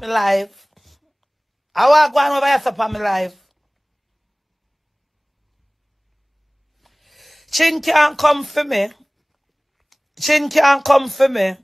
my life. I want to go on over here on my life. Chin can't come for me. Chin can't come for me.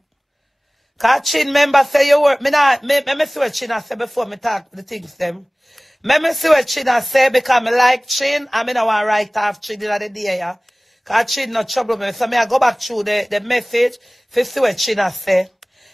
Cause Chin member say you work. Me not, me, me, me see what Chin I say before me talk the things them. Me, me see what Chin I say because me like Chin and me no want write off Chin in the day, yeah. Cause Chin no trouble me. So me I go back through the, the message to see what Chin I say.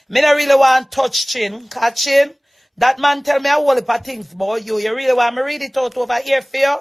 Me no really want touch Chin. Cause Chin, that man tell me a whole heap of things about you. You really want me read it out over here for you?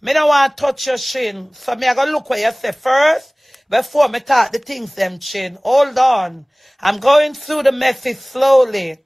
Me no want touch your chin. So me I go look what you say first before me talk the things them chin. Hold on. I'm going through the message slowly.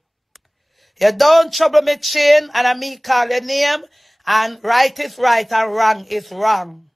You don't trouble me chin and I me call your name and right is right and wrong is wrong.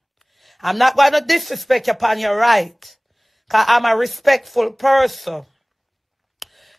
I'm not going to disrespect you upon your right. Cause I'm a respectful person.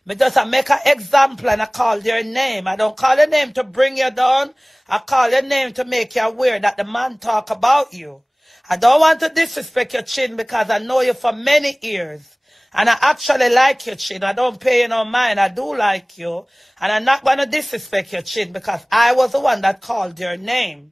Me just I make an example and I call your name. I don't call your name to bring you down. I call your name to make you aware that the man talk about you. I don't want to disrespect your chin because I know you for many years. And I actually like your chin. I don't pay you no mind. I do like you. And I'm not going to disrespect your chin because I was the one that called your name.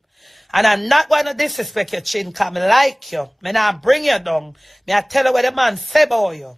And I'm not going to disrespect your chin because I like you. Me I bring you down. Me I tell you what the man say about you.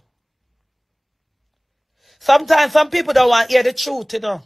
Sometimes some people don't want to hear the truth, you know.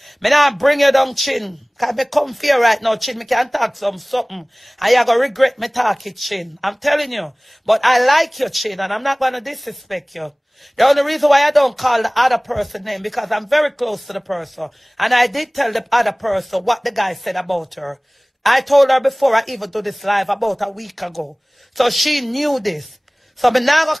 Me not bring you down, chin. Cause me come here right now, chin. Me can talk some something. And you gonna regret me talking, chin. I'm telling you. But I like your chin and I'm not gonna disrespect you. The only reason why I don't call the other person name because I'm very close to the person. And I did tell the other person what the guy said about her. I told her before I even do this live about a week ago. So she knew this. So me not gonna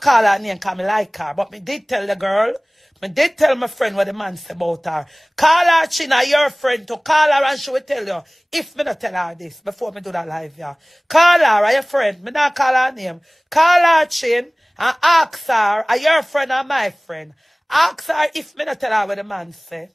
call her name because I like her. But me did tell the girl I did tell my friend what the man said about her. Call her China, your friend, to call her and she will tell you. If me not tell her this before me do that live, yeah. Call her, your friend. Me not call her name. Call her Chin and ask her, are your friend or my friend? Ask her if me not tell her what the man say.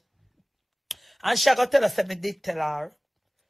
And she go tell us that me did tell her.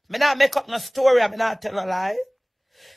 Me not make up no story, I me not tell a lie.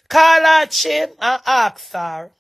Call her Chin and ask her.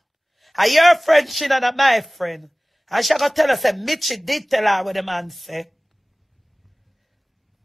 Are your friend Chin and my friend? And she go tell us that Mitchie did tell her what the man say.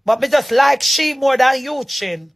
But me just like she more than you, Chin.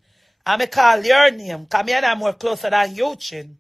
And me call your name. Cause me and I more closer than you, Chin.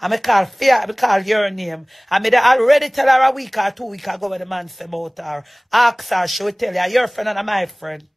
And me call fear, I me call your name. And me dey already tell her a week or two weeks ago what the man say about her. Ask her, she will tell you, your friend and my friend.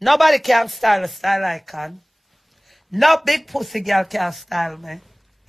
Nobody can style a style I can. No big pussy girl can style me.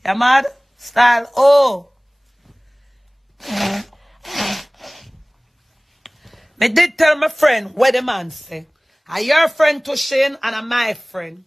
You mad? Style, oh. Me did tell my friend what the man say. Are your friend to Shane and I'm my friend.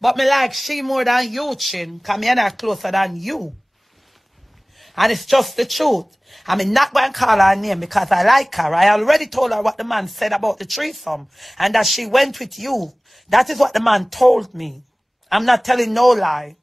But me like she more than you, Chin. Come me and her closer than you. And it's just the truth. I mean, not going to call her name because I like her. I already told her what the man said about the threesome. And that she went with you. That is what the man told me. I'm not telling no lie.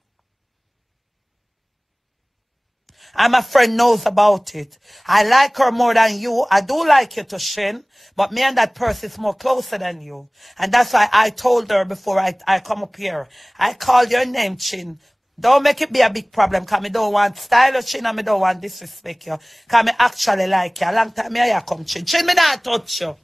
And my friend knows about it. I like her more than you. I do like you to Shin, but me and that person is more closer than you. And that's why I told her before I, I come up here. I called your name, Chin. Don't make it be a big problem, because I don't want style of Chin and I don't want disrespect you. Because I actually like you. A long time I come, Chin. Chin, me not touch you.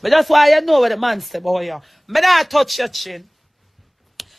But that's why you know what the man say about you. Me not touch your Chin.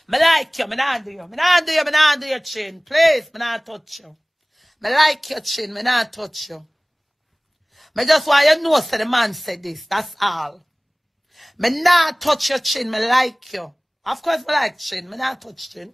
Me like you, me not do you. Me not do you, me not do your Chin. Please, me not touch you. Me like your chin, me not touch you. Me just want you know say the man said this. That's all. Me not touch your chin, me like you. Of course me like chin, me not touch chin.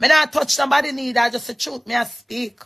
Me not touch somebody need, I just the truth, me I speak.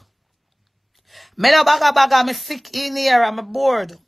Me no baga baga, me sick in here, I'm bored.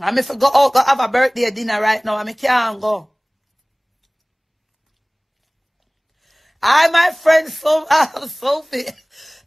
I'm if I go out, go have a birthday dinner right now, I can't go. I, my friend, so, uh, Sophie.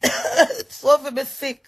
Sophie, me sick.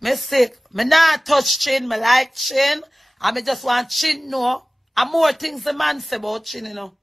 Me sick. Me not touch chin. Me like chin. I me just want chin, no. And more things the man say about chin, you know.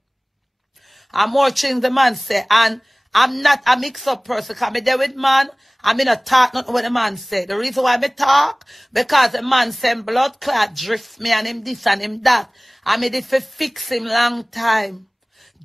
And more things the man say. And I'm not a mix-up person. Because me there with man. I'm in a talk nothing what the man say. The reason why me talk, because the man send blood clot drift me and him this and him that. I made it for fix him long time.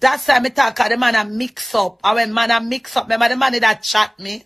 That's why me talk, 'cause the man a mix up. And when man a mix up, remember the man that chat me?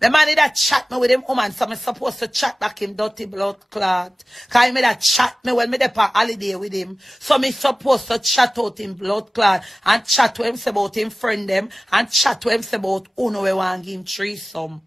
The man that chat me with him woman, so me supposed to chat back him dirty blood clot. Cause he that chat me when me dey on holiday with him. So me supposed to chat out him blood clot and chat to him about him friend them and chat to him about uno we want him threesome.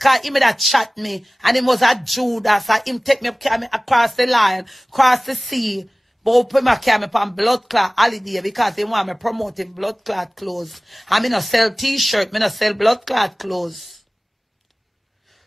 Cause him that chat me and him was a Judas and him take me me across the line, across the sea. But open my camera on blood clot holiday because they want me promoting blood clot clothes. I mean, I sell t-shirt, I sell blood clot clothes.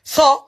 So,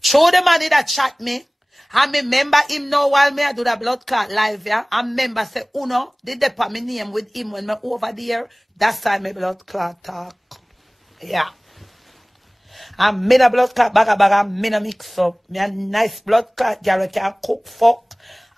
show the money that chat me. I remember him now while me I do the blood clot live, yeah. I remember say, Uno, did they put my name with him when me over there. That's time my blood clot talk. Yeah. I'm made a blood clot bag a bag, I'm made a mix up. Me a nice blood clot girl can cook, fuck,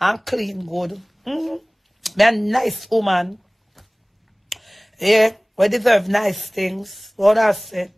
and clean good. Mm-hmm. Me a nice woman. Yeah, we deserve nice things. What I say.